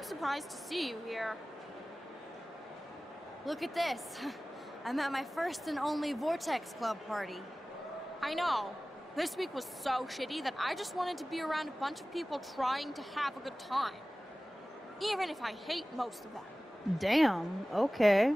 I'm surprised to see you here. Look at this. I'm at my first and only Vortex Club party. I know. This week was so shitty that I just wanted to be around a bunch of people trying to have a good time. Even if I hate most of them. Damn, okay.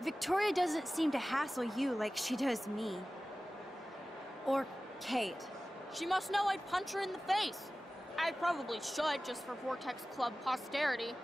Victoria doesn't seem to hassle you like she does me. Or Kate. She must know I'd punch her in the face. I probably should, just for Vortex Club posterity.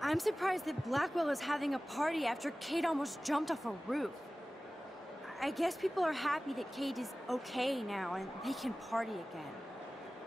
I'm surprised that Blackwell is having a party after Kate almost jumped off a roof. I guess people are happy that Kate is okay now and they can party again.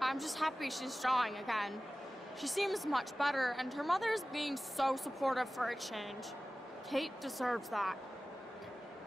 I'm just happy she's drawing again. She seems much better, and her mother is being so supportive for a change. Kate deserves that.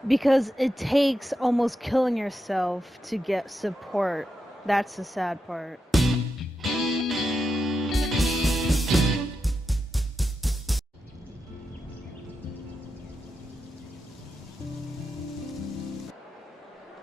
Because it takes almost killing yourself to get support. That's the sad part.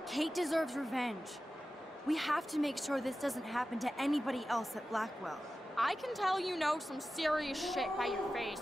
Kate deserves revenge. We have to make sure this doesn't happen to anybody else at Blackwell. I can tell you know some serious shit by your face.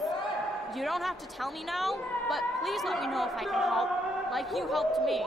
You don't have to tell me now, but please let me know if I can help, like you helped me.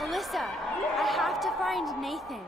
Alyssa, I have to find Nathan.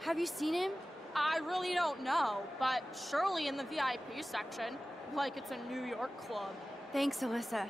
Have you seen him? I really don't know, but surely in the VIP section, like it's a New York club. Thanks, Alyssa.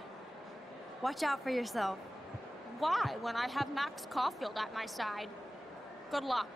Watch out for yourself. Why, when I have Max Caulfield at my side? Good luck.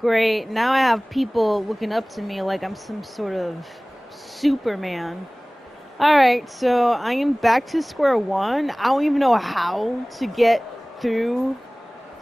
Great. Now I have people looking up to me like I'm some sort of Superman. Alright, so I am back to square one. I don't even know how to get through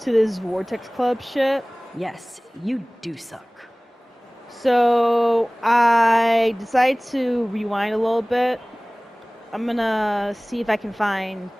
to this Vortex Club shit. Yes, you do suck. So I decided to rewind a little bit. I'm gonna see if I can find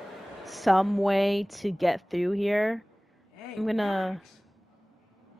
some way to get through here. Hey, I'm gonna.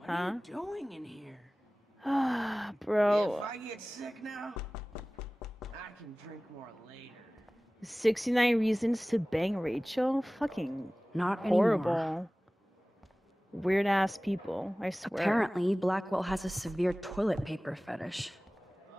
Max, What are you doing in here? Ah, bro. If I get sick now, I can drink more later. 69 reasons to bang Rachel? Fucking Not anymore. Weird ass people, I swear. Apparently, Blackwell has a severe toilet paper fetish.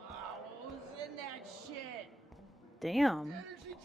What in that shit? Damn.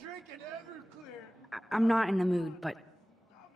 Drink and Everclear. I- I'm not in the mood, but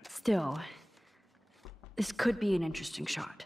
still, this could be an interesting shot.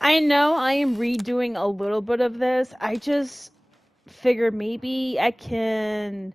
I know I am redoing a little bit of this. I just figured maybe I can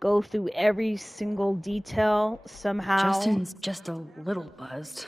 go through every single detail somehow. Justin's just a little buzzed.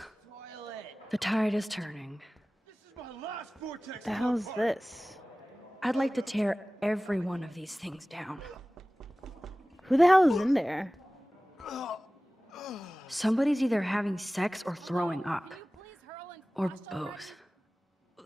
Toilet. The tide is turning. This is my last vortex. the hell's this? I'd like to tear every one of these things down. Who the hell is in there? Somebody's either having sex or throwing up. Or both.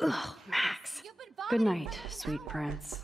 Ugh, Max. Good night, sweet prince.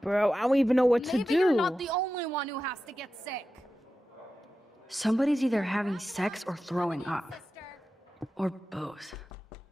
Bro, I don't even know what to Maybe do. you're not the only one who has to get sick. Somebody's either having sex or throwing up. Or both.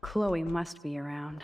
Chloe must be around.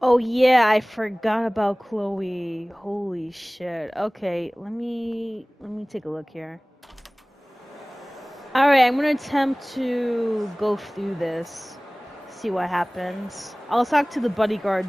Oh yeah, I forgot about Chloe. Holy shit. Okay, let me let me take a look here. All right, I'm gonna attempt to go through this, see what happens. I'll talk to the bodyguard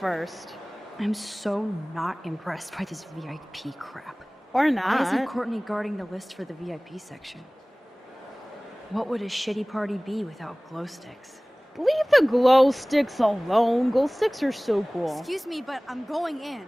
first, I'm so not impressed by this VIP crap. or not. Why isn't. Courtney guarding the list for the VIP section? What would a shitty party be without glow sticks? Leave the glow sticks alone. Glow sticks are so cool. Excuse me, but I'm going in.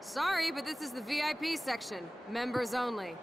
Sorry, but this is the VIP section. Members only.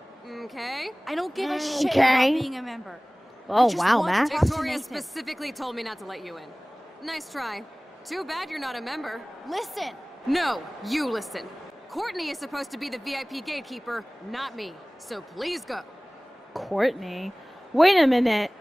Okay? I don't give a mm, shit Okay. about being a member. Oh wow, Matt. to Max. to Victoria specifically told me not to let you in. Nice try. Too bad you're not a member. Listen, No, you listen. Courtney is supposed to be the VIP gatekeeper, not me. So please go. Courtney. Wait a minute.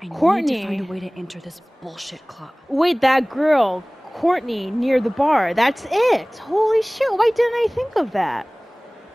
I need Courtney. to find a way to enter this bullshit club. Wait, that girl, Courtney, near the bar. That's it. Holy shit, why didn't I think of that?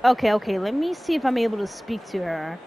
Okay, okay, let me see if I'm able to speak to her.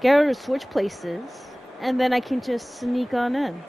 Get her to switch places, and then I can just sneak on in.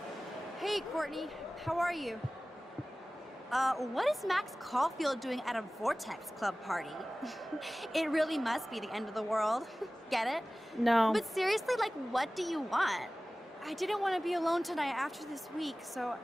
hey Courtney, how are you? Uh, what is Max Caulfield doing at a Vortex Club party? it really must be the end of the world. Get it? No. But seriously, like, what do you want? I didn't want to be alone tonight after this week, so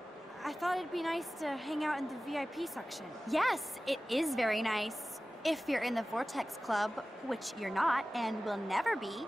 I thought it'd be nice to hang out in the VIP section. Yes, it is very nice. If you're in the Vortex Club, which you're not and will never be.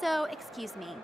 So, excuse me.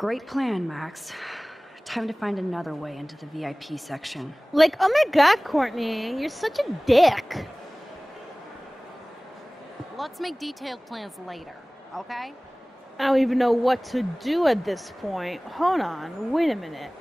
Great plan, Max. Time to find another way into the VIP section. Like, oh my god, Courtney, you're such a dick. Let's make detailed plans later, okay? I don't even know what to do at this point. Hold on, wait a minute.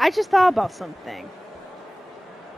I just thought about something.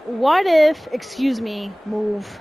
What if, excuse me, move.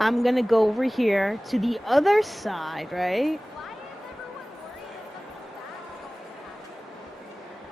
I'm gonna go over here to the other side, right?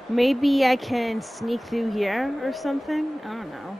Maybe I can sneak through here or something? I don't know.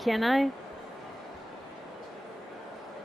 Can I?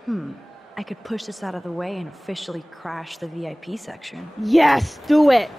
Hmm. I could push this out of the way and officially crash the VIP section. Yes, do it.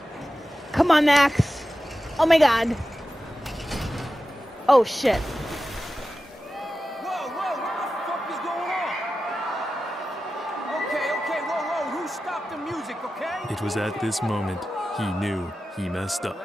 Come on, Max. Oh my god. Oh shit. Whoa, whoa, what the fuck is going on? Okay, okay, whoa, whoa, who stopped the music, okay? It was at this moment he knew he messed up.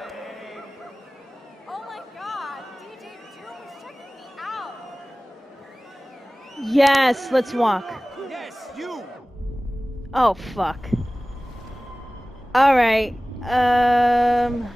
Oh my god, DJ Drew was checking me out. Yes, let's walk. Yes, you. Oh fuck. All right. Um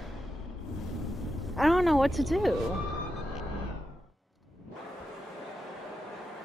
I don't know what to do.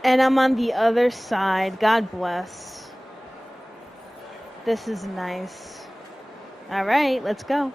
And I'm on the other side. God bless. This is nice. All right, let's go.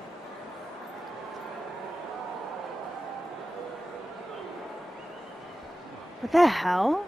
What the hell?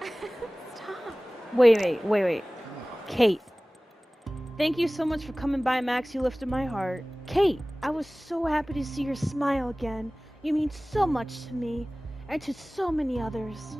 Stop. Wait, wait, wait, wait. Kate. Thank you so much for coming by, Max. You lifted my heart. Kate, I was so happy to see your smile again. You mean so much to me and to so many others.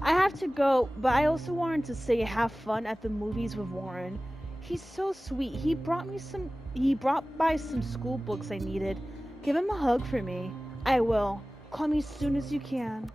I have to go, but I also wanted to say have fun at the movies with Warren. He's so sweet. He brought me some he brought by some school books I needed. Give him a hug for me. I will. Call me as soon as you can.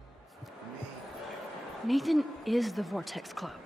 Nathan is the Vortex Club.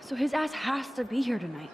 So his ass has to be here tonight.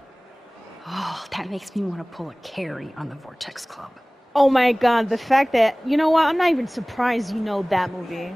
Oh, that makes me want to pull a Carrie on the Vortex Club. Oh my god, the fact that you know what, I'm not even surprised you know that movie.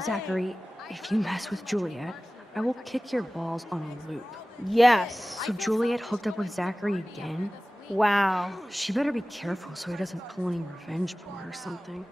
Zachary, if you mess with Juliet, I will kick your balls on a loop. Yes. So Juliet hooked up with Zachary again? Wow. She better be careful so he doesn't pull any revenge porn or something.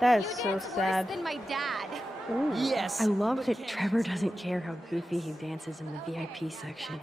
That is You so dance sad. worse than my dad. Ooh. Yes. I love that Trevor doesn't care how goofy he dances in the VIP section.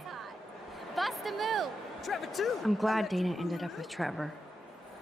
Bust a move. Trevor too. I'm glad Dana ended up with Trevor.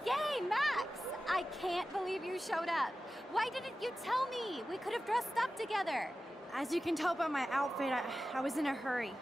Yay, Max! I can't believe you showed up. Why didn't you tell me? We could have dressed up together. As you can tell by my outfit, I, I was in a hurry.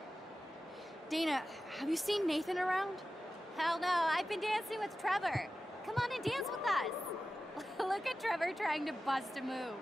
Dana, have you seen Nathan around? Hell no, I've been dancing with Trevor. Come on and dance with us. Look at Trevor trying to bust a move.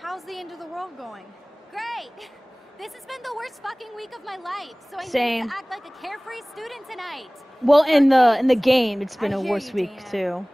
How's the end of the world going? Great! This has been the worst fucking week of my life, so I Same. need to act like a carefree student tonight. Well, in the in the game, it's been I a worse you, week Dana. too.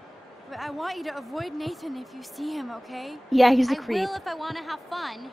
But I want you to avoid Nathan if you see him, okay? Yeah, he's a I creep. I will if I want to have fun.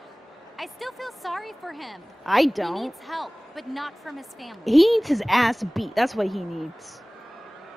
I still feel sorry for him. I don't. He needs help, but not from his family. He needs his ass beat. That's what he needs.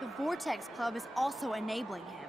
The Vortex Club is also enabling him.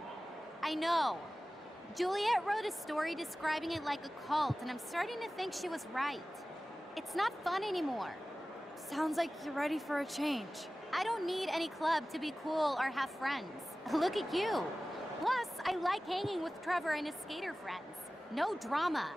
I know. Juliet wrote a story describing it like a cult, and I'm starting to think she was right. It's not fun anymore. Sounds like you're ready for a change. I don't need any club to be cool or have friends. Look at you. Plus, I like hanging with Trevor and his skater friends. No drama.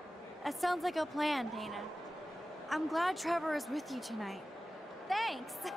That sounds like a plan, Dana. I'm glad Trevor is with you tonight. Thanks.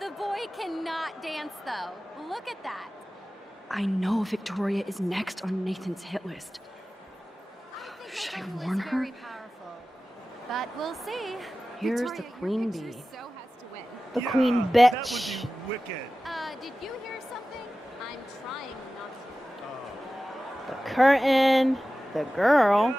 The boy cannot dance, though. Look at that. I know Victoria is next on Nathan's hit list. I Should I Nathan was warn her? Very powerful. But we'll see. Here's the Victoria, your queen bee. so has to win. The Yeah, queen That would bitch. be wicked. Uh, did you hear something? I'm trying not to. The curtain. The girl.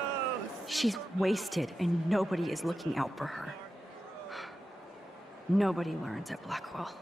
She's wasted and nobody is looking out for her. Nobody learns at Blackwell.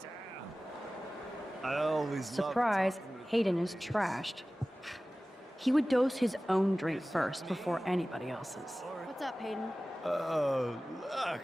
I always Surprise, Hayden is trashed. He would dose his own drink first before anybody else's. What's What's up, Hayden? Oh, look.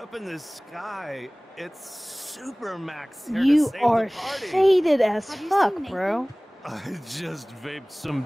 Up in the sky, it's Super Max here You to save are the party. shaded as Have fuck, bro. I just vaped some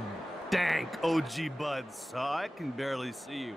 dank OG buds, so I can barely see you.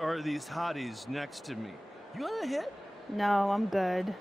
Or these hotties next to me. You want a hit? No, I'm good.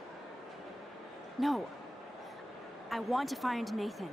No. I want to find Nathan.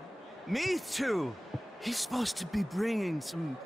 Me too. He's supposed to be bringing some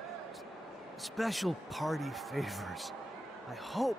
special party favors. I hope.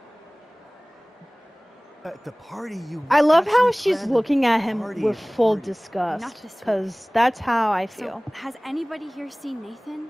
At the party you. I love how she's looking at him party with full party. disgust. Not this. Because that's how I feel. So, has anybody here seen Nathan?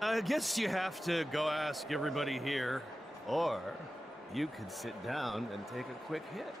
I guess you have to go ask everybody here, or you could sit down and take a quick hit.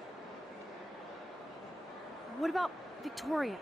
What about Victoria?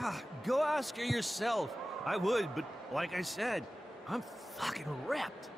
God, go ask her yourself. I would, but like I said, I'm fucking ripped.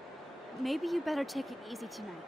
Maybe you better take it easy tonight.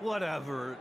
Whatever.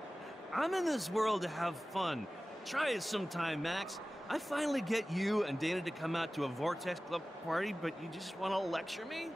I'm in this world to have fun. Try it sometime, Max. I finally get you and Dana to come out to a Vortex Club party, but you just want to lecture me?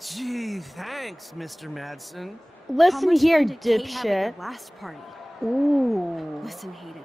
Gee, thanks, Mr. Madsen. Listen here, fun did Kate have at dipshit. last party. Ooh. Listen, Hayden.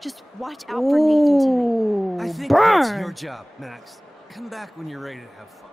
Just watch out for Nathan tonight. Ooh. I think burn. that's your job, Max. Come back when you're ready to have fun.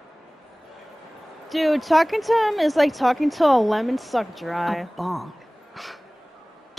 Dude, talking to him is like talking to a lemon sucked dry. A dry. bong.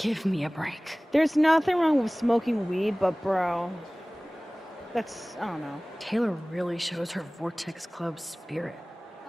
Give me a break. There's nothing wrong with smoking weed, but bro, that's I don't know. Taylor really shows her Vortex Club spirit.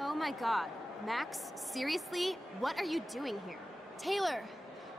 Oh my god. Max, seriously? What are you doing here? Taylor,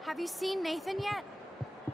have you seen Nathan yet?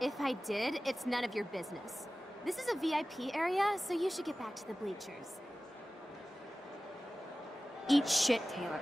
If I did, it's none of your business. This is a VIP area, so you should get back to the bleachers. Eat shit, Taylor.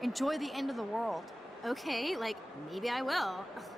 Enjoy the end of the world. Okay, like, maybe I will.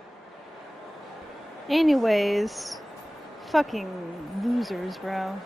Anyways, fucking losers, bro.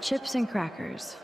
Chips and crackers.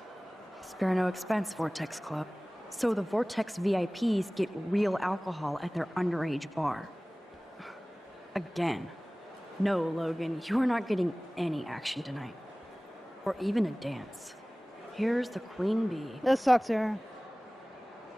Spare no expense, Vortex Club. So the Vortex VIPs get real alcohol at their underage bar. Again. No, Logan, you are not getting any action tonight. Or even a dance. Here's the Queen Bee. Let's talk to her.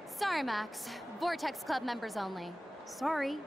Sorry, Max. Vortex Club members only. Sorry,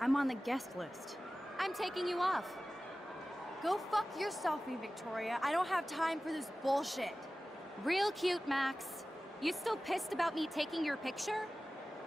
I'm on the guest list. I'm taking you off. Go fuck yourself, me, Victoria. I don't have time for this bullshit. Real cute, Max. You still pissed about me taking your picture?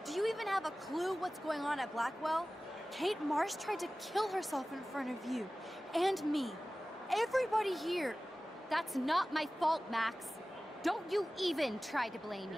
Do you even have a clue what's going on at Blackwell? Kate Marsh tried to kill herself in front of you. And me. Everybody here. That's not my fault, Max. Don't you even try to blame me.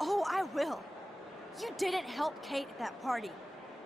Oh, I will. You didn't help Kate at that party.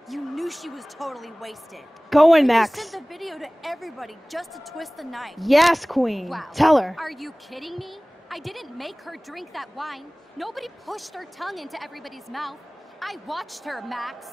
You knew she was totally wasted. Going, Max. You sent the video to everybody just to twist the knife. Yes, queen. Wow. Tell her. Are you kidding me? I didn't make her drink that wine. Nobody pushed her tongue into everybody's mouth. I watched her, Max.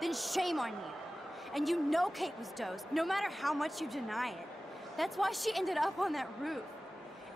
Then shame on you. And you know Kate was dosed, no matter how much you deny it. That's why she ended up on that roof.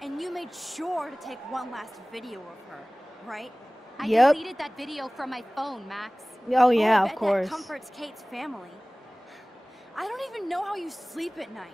And you made sure to take one last video of her, right? I Yep. deleted that video from my phone, Max. Oh yeah, I of course. That comforts Kate's family. I don't even know how you sleep at night.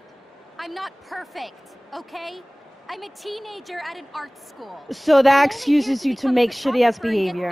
I'm not perfect, okay? I'm a teenager at an art school. So that excuses you to make shitty ass photographer and get behavior.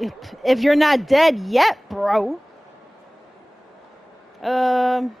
If, if you're not dead yet, bro. Um,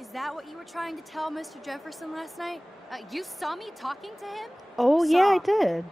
Is that what you were trying to tell Mr. Jefferson last night? Uh, you saw me talking to him? oh yeah, I did.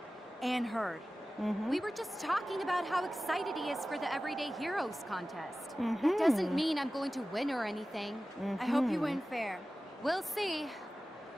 And heard. Mm-hmm. We were just talking about how excited he is for the Everyday Heroes contest. Mm-hmm. That doesn't mean I'm going to win or anything. I hope Mm-hmm. you win fair. We'll see.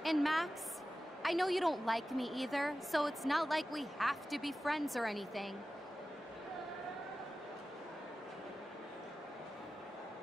And Max, I know you don't like me either, so it's not like we have to be friends or anything.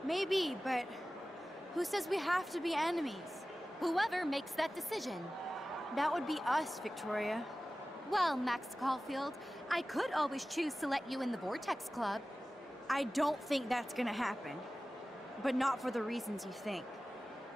Maybe, but who says we have to be enemies? Whoever makes that decision. That would be us, Victoria. Well, Max Caulfield, I could always choose to let you in the Vortex Club. I don't think that's gonna happen. But not for the reasons you think.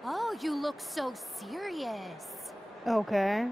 Oh, you look so serious. Okay.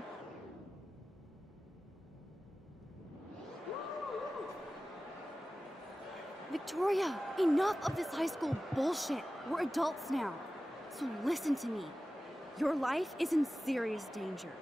Victoria, enough of this high school bullshit. We're adults now. So listen to me. Your life is in serious danger.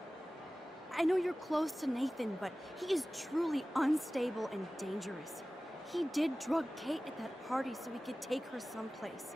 I know you're close to Nathan, but he is truly unstable and dangerous. He did drug Kate at that party so he could take her someplace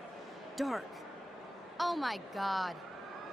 dark. Oh my god.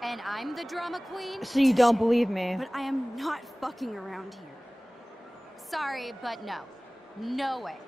And I'm the drama queen? So you don't believe me? But I am not fucking around here. Sorry, but no. No way.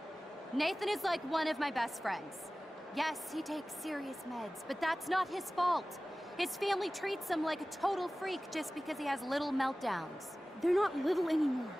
Nathan is like one of my best friends. Yes, he takes serious meds, but that's not his fault. His family treats him like a total freak just because he has little meltdowns. They're not little anymore.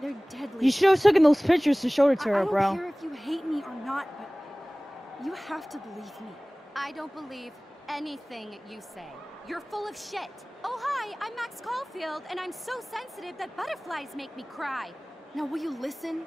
They're deadly. You should have taken those pictures to show it to I, her, I don't bro. care if you hate me or not, but you have to believe me. I don't believe anything you say. You're full of shit. Oh, hi, I'm Max Caulfield, and I'm so sensitive that butterflies make me cry. Now, will you listen?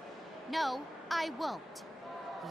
No, I won't.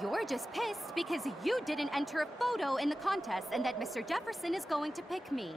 You're just pissed because you didn't enter a photo in the contest and that Mr. Jefferson is going to pick me.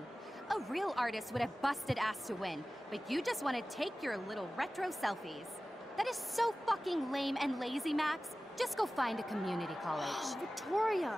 A real artist would have busted ass to win, but you just want to take your little retro selfies. That is so fucking lame and lazy, Max. Just go find a community college. Victoria,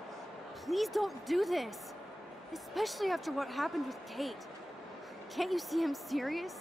please don't do this. Especially after what happened with Kate. Can't you see I'm serious?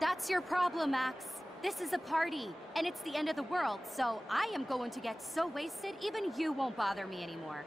That's your problem, Max. This is a party, and it's the end of the world, so I am going to get so wasted even you won't bother me anymore.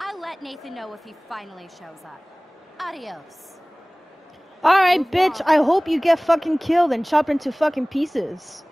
I'll let Nathan know if he finally shows up. Adios. Alright, bitch, I hope you get fucking killed and chopped into fucking pieces.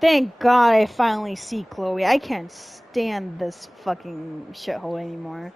Thank God I finally see Chloe. I can't stand this fucking shithole anymore.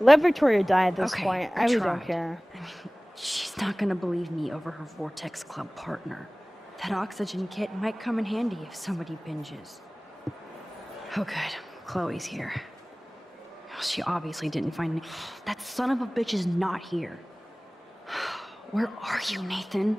Let Victoria die at this Okay, point. I I really don't tried. care. She's not gonna believe me over her Vortex Club partner. That oxygen kit might come in handy if somebody binges. Oh, good. Chloe's here. Oh, She obviously didn't find. That son of a bitch is not here. Where are you, Nathan?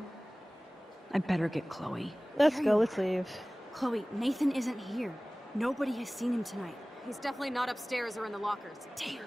I better get Chloe. Let's go, let's leave. Chloe, Nathan isn't here. Nobody has seen him tonight. He's definitely not upstairs or in the lockers. Damn.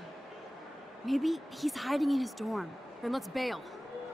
Maybe he's hiding in his dorm. Then let's bail.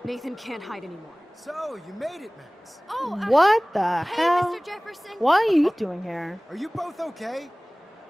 Nathan can't hide anymore. So, you made it, Max. Oh, uh, What the hey, hell? Mr. Jefferson. What are you doing here? Are you both okay?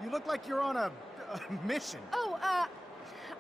You look like you're on a, a mission. Oh, uh,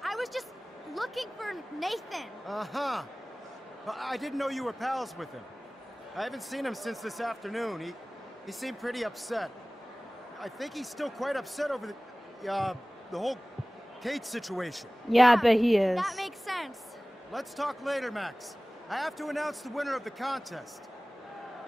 I was just looking for Nathan. Uh-huh. But I didn't know you were pals with him. I haven't seen him since this afternoon. He, he seemed pretty upset. I think he's still quite upset over the, uh, the whole Kate situation. Yeah, I bet he is. That makes sense. Let's talk later, Max. I have to announce the winner of the contest.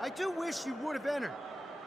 I do wish you would have entered.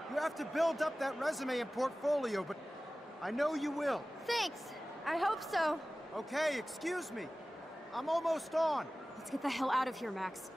You have to build up that resume and portfolio, but I know you will. Thanks. I hope so. Okay, excuse me. I'm almost on. Let's get the hell out of here, Max.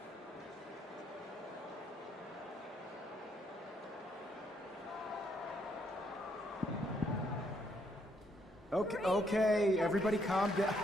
Okay, okay, everybody calm down.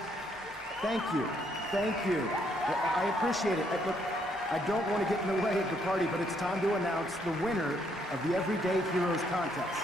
Thank you, thank you. I, I appreciate it. I, look, I don't want to get in the way of the party, but it's time to announce the winner of the Everyday Heroes contest.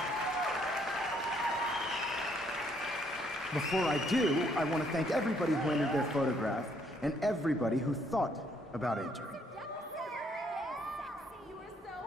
Before I do, I want to thank everybody who entered their photograph and everybody who thought about entering.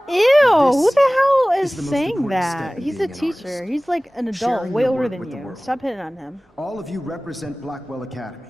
Ew, who the hell is, is the saying that? He's a teacher. He's like an adult, Sharing way older than you. Stop hitting on him. All of you represent Blackwell Academy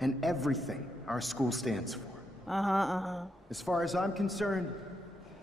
and everything our school stands for. Uh huh, uh huh. As far as I'm concerned,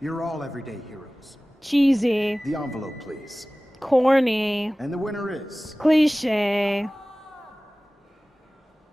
you're all everyday heroes. Cheesy, The envelope, please. corny, And the winner is. cliche.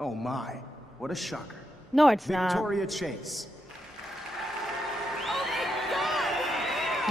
Oh my, what a shocker. No, it's not. Victoria Chase.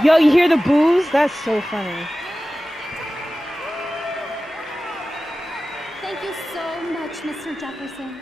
Yo, you hear the booze? That's so funny. Thank you so much, Mr. Jefferson.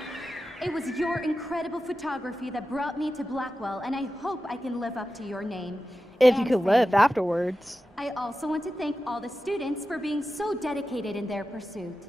It was your incredible photography that brought me to Blackwell, and I hope I can live up to your name. If you and could live afterwards. I also want to thank all the students for being so dedicated in their pursuit.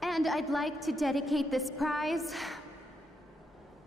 And I'd like to dedicate this prize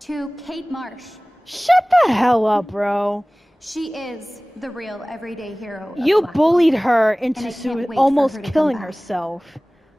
to Kate Marsh. Shut the hell up, bro. She is the real everyday hero. of You Blackwell. bullied her into I can't sui- wait for almost her killing herself.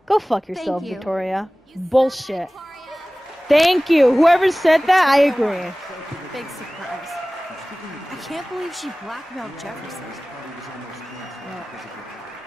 Go fuck yourself, you. Victoria. Bullshit. Thank you. Whoever said that, I agree. Big surprise. I can't believe she blackmailed Jefferson.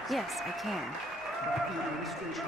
Yes, I can.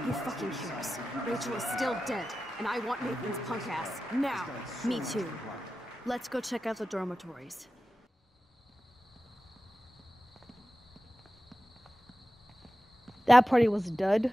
Who fucking cares? Rachel is still dead, and I want Nathan's punk ass now. Me too. Let's go check out the dormitories. That party was a dud.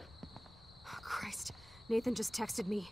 Oh, Christ. Nathan just texted me.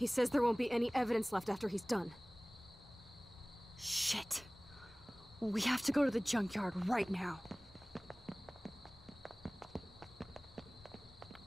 He says there won't be any evidence left after he's done. Shit. We have to go to the junkyard right now.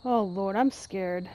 Oh lord, I'm scared.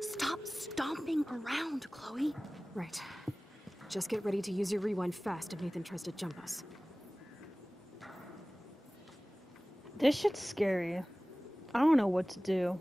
Stop stomping around, Chloe. Right. Just get ready to use your rewind fast if Nathan tries to jump us. This shit's scary. I don't know what to do.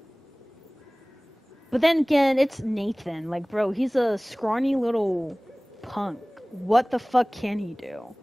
But then again, it's Nathan. Like, bro, he's a scrawny little punk. What the fuck can he do?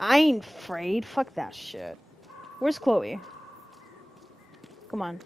I ain't afraid. Fuck that shit. Where's Chloe? Come on.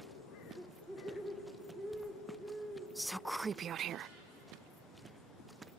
So creepy out here.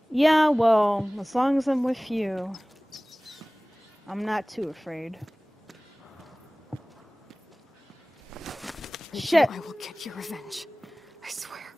Yeah, well, as long as I'm with you, I'm not too afraid. Shit. I will get your revenge. I swear.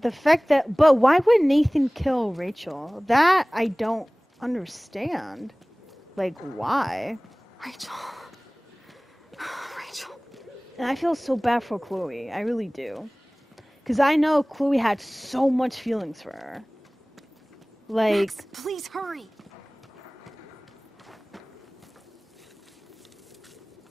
The fact that, but why would Nathan kill Rachel? That I don't understand. Like, why? Rachel. Rachel. And I feel so bad for Chloe. I really do. Because I know Chloe had so much feelings for her. Like, Max, please hurry.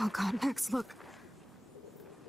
Oh god, Max, look.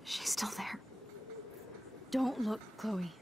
She's still there. Don't look, Chloe.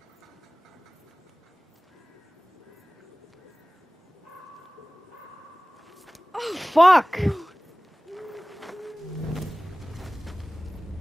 fuck! Oh.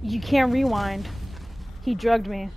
You can't rewind. He drugged me.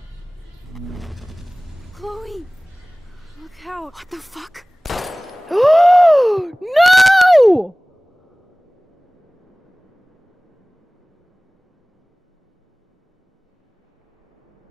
Chloe! Look out! What the fuck? no!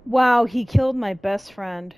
Wow, he killed my best friend.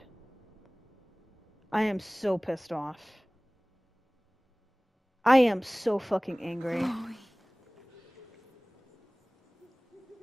I am so pissed off. I am so fucking angry. Chloe.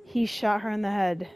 He shot her in the head.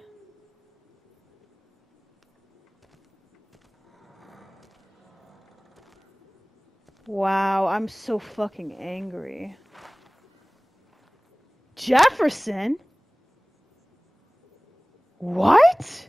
Wow, I'm so fucking angry. Jefferson? What?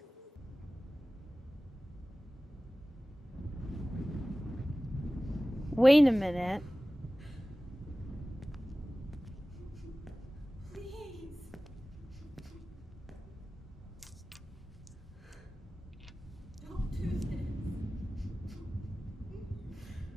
Wait a minute.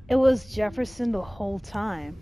It was Jefferson the whole time.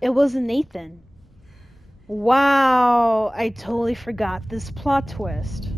It wasn't Nathan. Wow, I totally forgot this plot twist.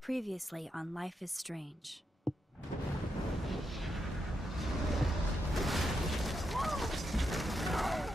Previously on Life is Strange.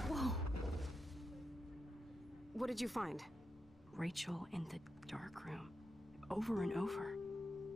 Whoa. What did you find? Rachel in the dark room. Over and over.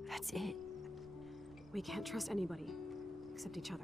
That's it. We can't trust anybody. Except each other.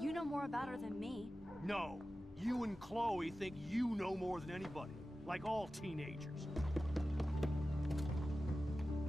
You know more about her than me. No. You and Chloe think you know more than anybody. Like all teenagers.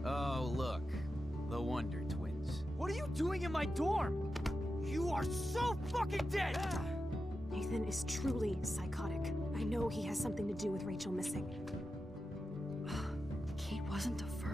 Oh, look. The Wonder Twins. What are you doing in my dorm? You are so fucking dead! Nathan is truly psychotic. I know he has something to do with Rachel missing. Kate wasn't the first.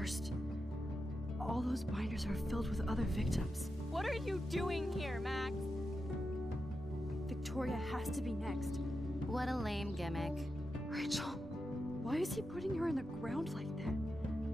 All those binders are filled with other victims. What are you doing here, Max? Victoria has to be next. What a lame gimmick. Rachel, why is he putting her in the ground like that?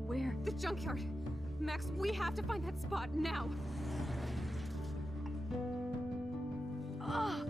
Where? The junkyard. Max, we have to find that spot now. Oh.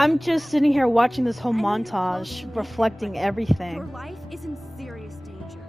I'm just sitting here watching this whole montage, reflecting Your everything. life is in serious danger.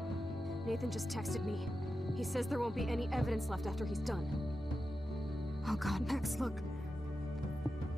Nathan just texted me. He says there won't be any evidence left after he's done. Oh god, Max, look.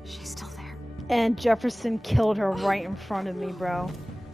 She's still there. And Jefferson killed her right in front of me, bro.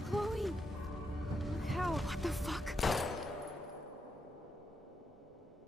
Chloe! Look how. What the fuck?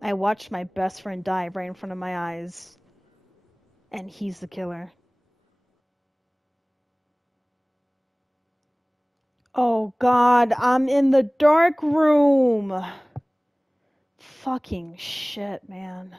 I watched my best friend die right in front of my eyes. And he's the killer. Oh god, I'm in the dark room. Fucking shit, man.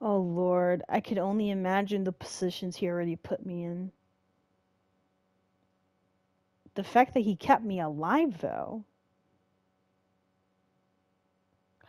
Oh lord, I could only imagine the positions he already put me in. The fact that he kept me alive, though.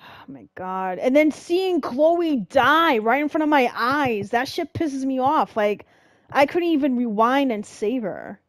Oh my god. And then seeing Chloe die right in front of my eyes, that shit pisses me off. Like, I couldn't even rewind and save her.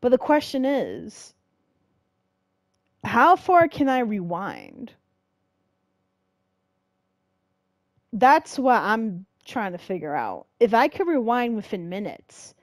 But the question is, how far can I rewind? That's what I'm trying to figure out. If I could rewind within minutes,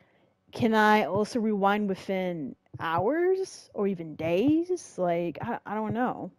can I also rewind within hours or even days? Like, I, I don't know.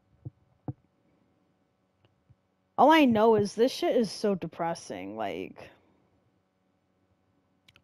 All I know is this shit is so depressing. Like,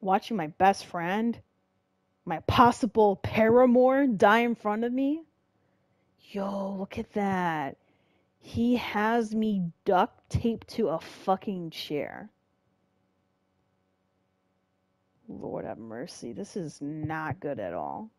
watching my best friend, my possible paramour die in front of me. Yo, look at that. He has me duct taped to a fucking chair. Lord have mercy. This is not good at all.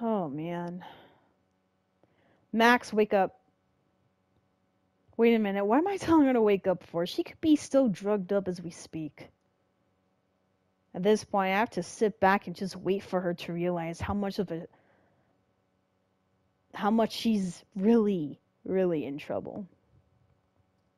Oh, man. Max, wake up. Wait a minute. What am I telling her to wake up for? She could be still drugged up as we speak. At this point, I have to sit back and just wait for her to realize how much of a how much she's really, really in trouble.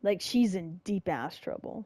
Like she's in deep ass trouble.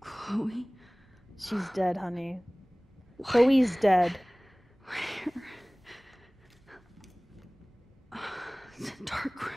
Chloe? She's dead, honey. What? Chloe's dead. Where? It's a dark room.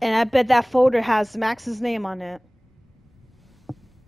And I bet that folder has Max's name on it.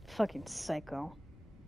Fucking psycho.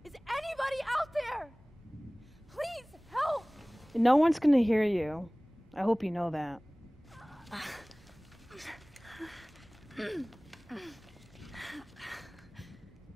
Is anybody out there? Please help! No one's gonna hear you. I hope you know that.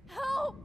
Help!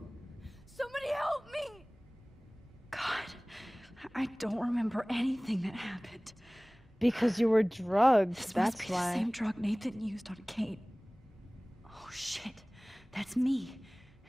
Somebody help me! God, I don't remember anything that happened. Because you were drugged. This That's must be why. the same drug Nathan used on Kate. Oh shit, that's me.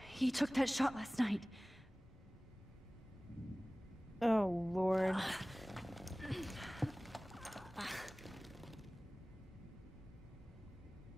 He took that shot last night. Oh lord.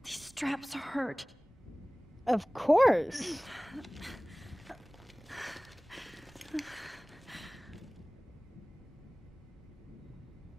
These straps hurt. Of course.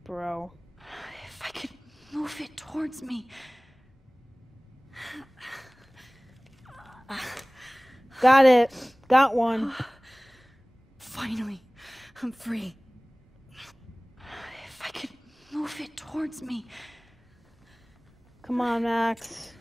Bro. If I could move it towards me. Got it. Got one. Finally, I'm free. If I could move it towards me. Come on, Max.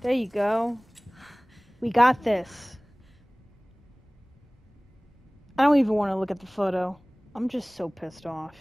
There you go. We got this. I don't even want to look at the photo. I'm just so pissed off.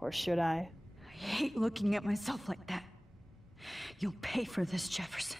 Or should I? I hate looking at myself like that. You'll pay for this, Jefferson.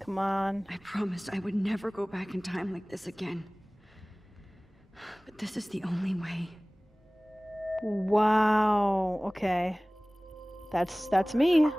Come on. I promised I would never go back in time like this again. But this is the only way. Wow. Okay. That's that's me.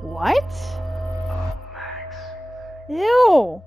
What? Oh, Max. Ew.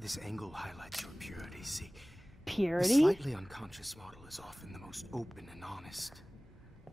This angle highlights your purity, see? Purity? The slightly unconscious model is often the most open and honest.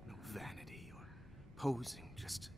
No vanity or posing, just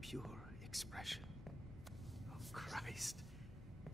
pure expression. Oh, Christ.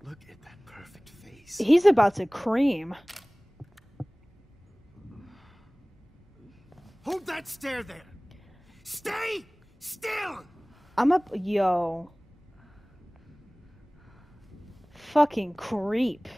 Look at that perfect face. He's about to cream. Hold that stare there! Stay still! I'm up. Yo. Fucking creep.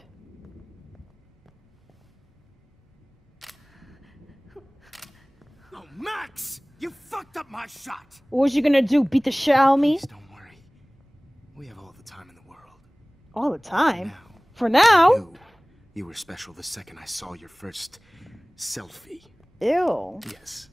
Oh, Max! You fucked up my shot! What was you gonna do? Beat the shit out of me? Please don't worry. We have all the time in the world. All the time. Now, For now. You, you were special the second I saw your first selfie. Ew. Yes.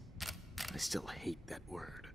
I still hate that word.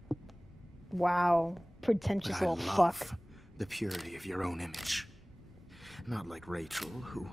Wow. Pretentious But I little love fuck. the purity of your own image. Not like Rachel, who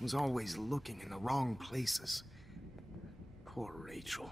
was always looking in the wrong places. Poor Rachel.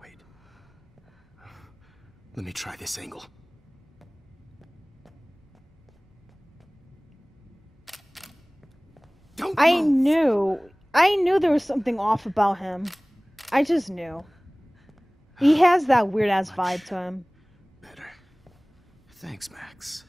Wait. Let me try this angle. Don't I knew. I knew there was something off about him. I just knew. He ah, has that weird ass vibe to him. Better. Thanks, Max.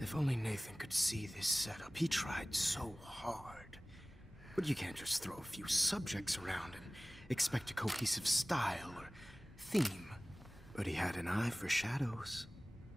If only Nathan could see this setup. He tried so hard. But you can't just throw a few subjects around and expect a cohesive style or theme. But he had an eye for shadows,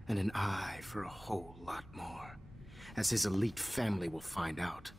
and an eye for a whole lot more. As his elite family will find out,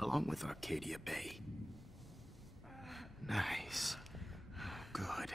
along with Arcadia Bay. Nice. Good.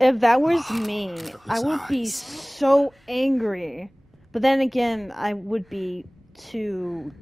If that was ah, me, I would be so angry. But then again, I would be too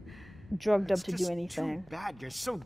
drugged up to do anything. Too Bad, you're so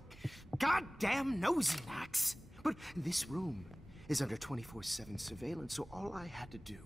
goddamn nosy, Max. But this room is under 24-7 surveillance, so all I had to do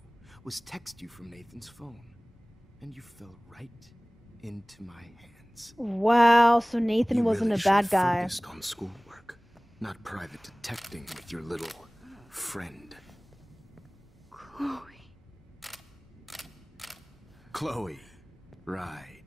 was text you from Nathan's phone. And you fell right into my hands. Wow, so Nathan You wasn't really a bad should've guy. focused on schoolwork, not private detecting with your little friend. Chloe. Chloe. Right.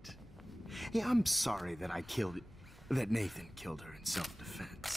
Yeah, I'm sorry that I killed... that Nathan killed her in self-defense.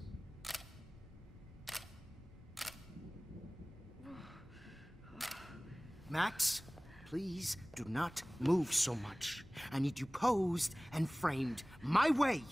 Max, please do not move so much. I need you posed and framed my way.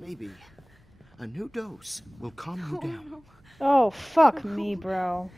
Maybe a new dose will calm you oh, down. Oh, fuck me, bro.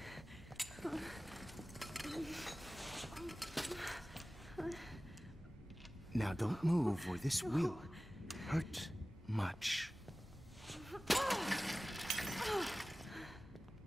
Now don't move or this will hurt much.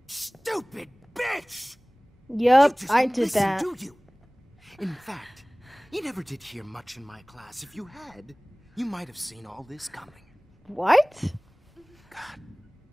Stupid bitch! Yup, I did listen, that. Do you? In fact, you never did hear much in my class. If you had, you might have seen all this coming. What? God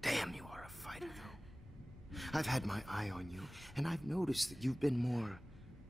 damn, you are a fighter, though. I've had my eye on you, and I've noticed that you've been more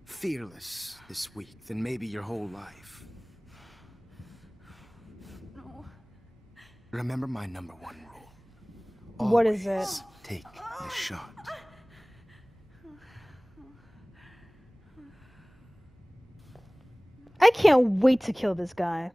fearless this week than maybe your whole life. No. Remember my number one rule. What is it? Always Take the shot. I can't wait to kill this guy.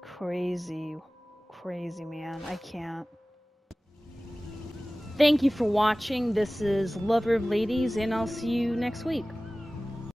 Crazy, crazy man. I can't. Thank you for watching. This is Lover of Ladies, and I'll see you next week.